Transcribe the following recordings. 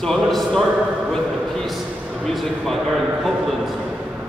So I'm going to start with a piece of music by Aaron Copland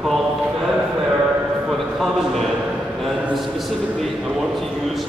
called Fanfare for the Common Man. And specifically, I want to use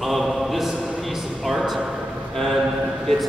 um, this piece of art. And it's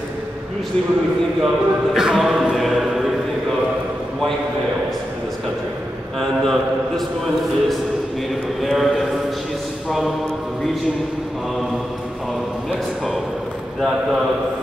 usually when we think of the common man, we think of white males in this country. And uh, this woman is Native American. She's from the region um, of Mexico that uh,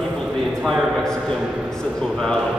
entire Mexican Central Valley.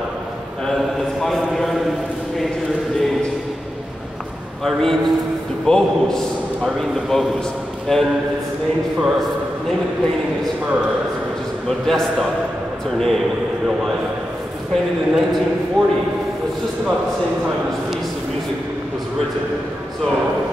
And it's by an American painter named Irene de Bohus. Irene de Bohus. And it's named for, the name of the painting is her, which is Modesta. That's her name in real life. It was painted in 1940. It's just about the same time this piece of music was written. So,